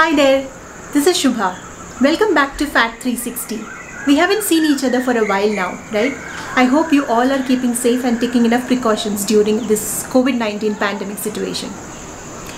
Hi there, this is Shubha. Welcome back to Fat 360. We haven't seen each other for a while now, right? I hope you all are keeping safe and taking enough precautions during this COVID 19 pandemic situation.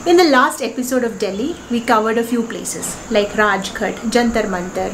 In the last episode of Delhi, we covered a few places like Rajghat, Jantar Mantar,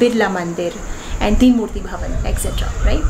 Birla Mandir, and Teen Murti Bhavan, etc. Right?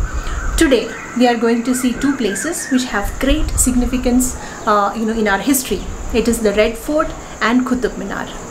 Today, we are going to see two places which have great significance, uh, you know, in our history. It is the Red Fort and Qutub Minar.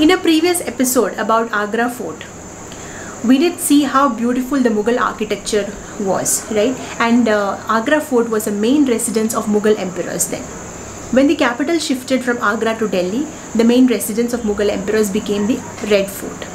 In a previous episode about Agra Fort, we did see how beautiful the Mughal architecture was, right? And uh, Agra Fort was a main residence of Mughal emperors then. When the capital shifted from Agra to Delhi, the main residence of Mughal emperors became the Red Fort.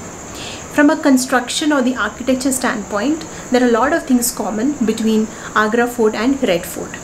From a construction or the architecture standpoint, there are a lot of things common between Agra Fort and Red Fort.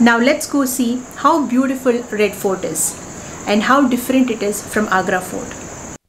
Now let's go see how beautiful Red Fort is and how different it is from Agra Fort.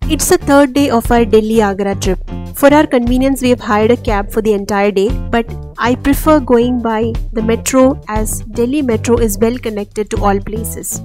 It's the third day of our Delhi Agra trip. For our convenience, we have hired a cab for the entire day, but I prefer going by the metro as Delhi Metro is well connected to all places.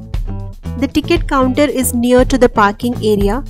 The ticket counter is near to the parking area.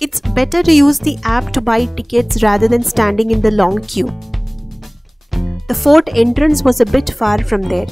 It's better to use the app to buy tickets rather than standing in the long queue. The fort entrance was a bit far from there.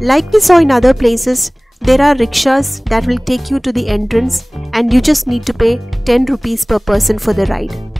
Like we saw in other places, there are rickshaws that will take you to the entrance and you just need to pay 10 rupees per person for the ride.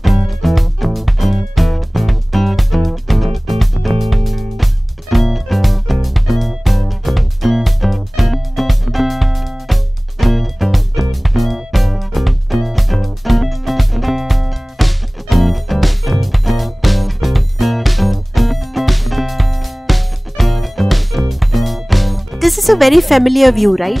A very familiar view, right?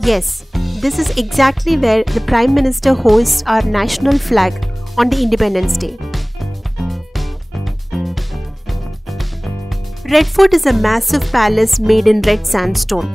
Yes, this is exactly where the Prime Minister hoists our national flag on the Independence Day. Red Fort is a massive palace made in red sandstone.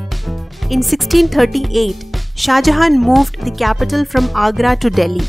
In 1638, Shah Jahan moved the capital from Agra to Delhi,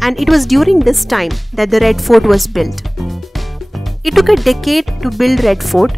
and it was during this time that the Red Fort was built. It took a decade to build Red Fort,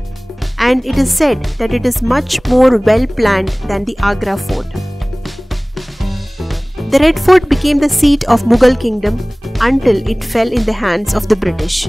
and it is said that it is much more well planned than the Agra fort. The Red Fort became the seat of Mughal kingdom until it fell in the hands of the British.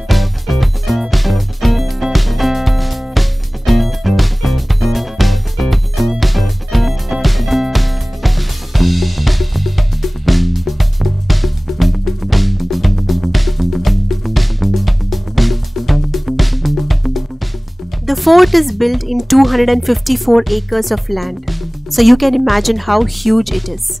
Is built in 254 acres of land, so you can imagine how huge it is.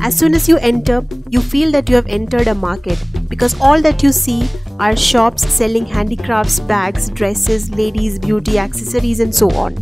As soon as you enter, you feel that you have entered a market because all that you see are shops selling handicrafts, bags, dresses, ladies' beauty accessories, and so on.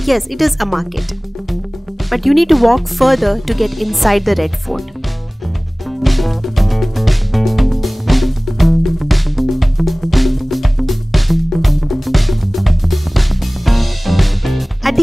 Yes, it is a market. But you need to walk further to get inside the Red Fort.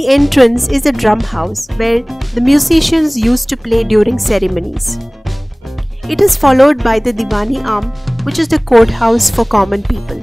Entrance is a drum house where the musicians used to play during ceremonies. It is followed by the Diwan-i-Am, which is the courthouse for common people.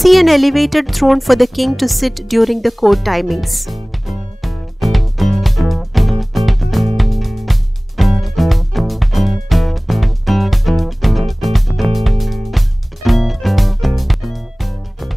See an elevated throne for the king to sit during the court timings.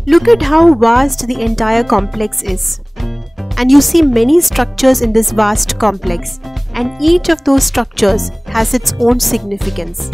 Look at how vast the entire complex is. And you see many structures in this vast complex, and each of those structures has its own significance.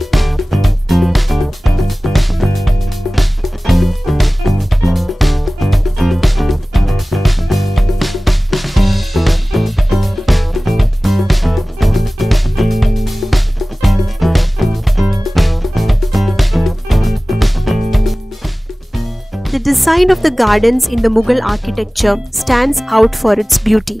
Design of the gardens in the Mughal architecture stands out for its beauty.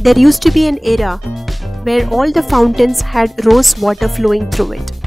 There used to be an era where all the fountains had rose water flowing through it.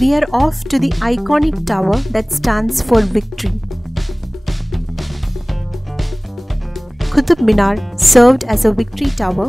We are off to the iconic tower that stands for victory. Qutub Minar served as a victory tower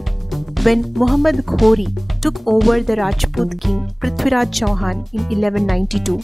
when Muhammad Ghori took over the Rajput king Prithviraj Chauhan in 1192.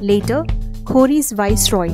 Later, Ghori's viceroy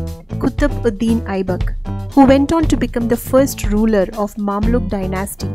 Qutb ud-Din Aibak, who went on to become the first ruler of Mamluk dynasty,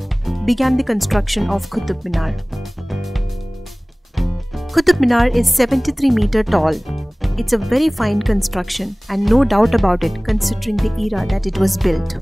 began the construction of Qutub Minar. Qutub Minar is 73 meter tall. It's a very fine construction and no doubt about it considering the era that it was built.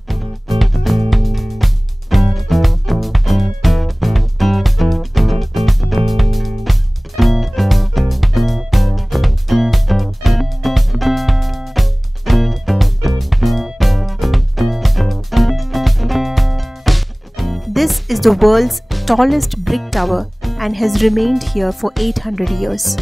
This is the world's tallest brick tower and has remained here for 800 years.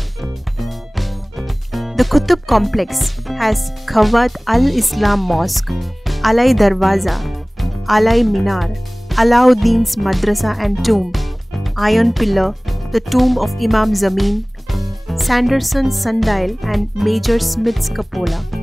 The Qutub complex has Khawat Al Islam Mosque, Alai Darwaza, Alai Minar, Alauddin's Madrasa and Tomb, Iron Pillar, the tomb of Imam Zameen, Sanderson's Sundial, and Major Smith's Cupola.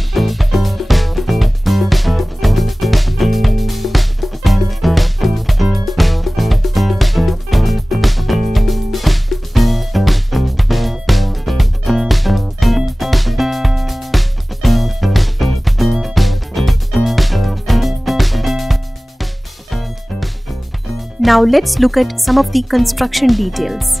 Now let's look at some of the construction details.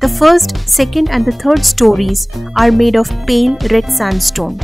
The first, second and the third stories are made of pale red sandstone.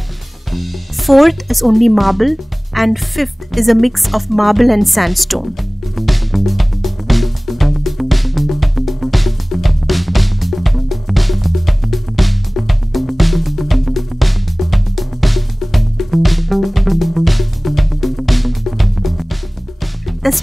Fourth is only marble and fifth is a mix of marble and sandstone.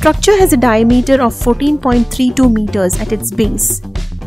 Structure has a diameter of 14.32 meters at its base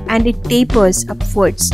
and it tapers upwards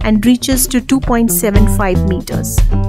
and reaches to 2.75 meters.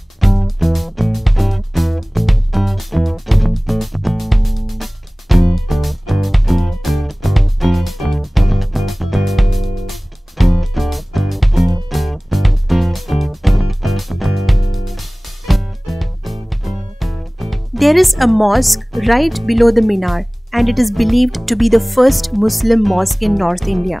Is a mosque right below the minar and it is believed to be the first Muslim mosque in North India.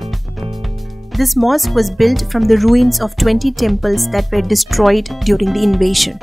This mosque was built from the ruins of 20 temples that were destroyed during the invasion.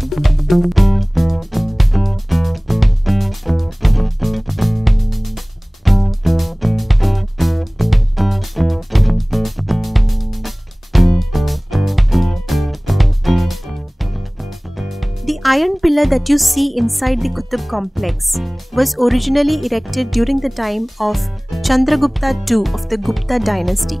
That you see inside the Qutub complex was originally erected during the time of Chandragupta II of the Gupta dynasty.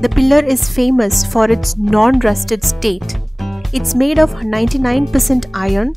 The pillar is famous for its non-rusted state. It's made of 99% iron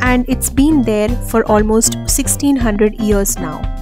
and it's been there for almost 1600 years now.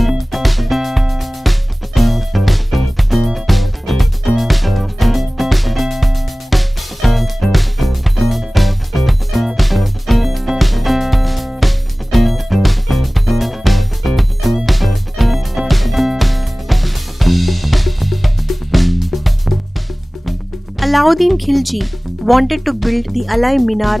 Alauddin Khilji wanted to build the Alai Minar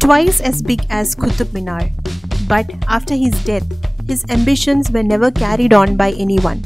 twice as big as Qutub Minar, but after his death, his ambitions were never carried on by anyone.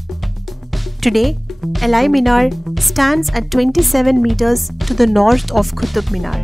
Today, Alai Minar stands at 27 meters to the north of Qutub Minar.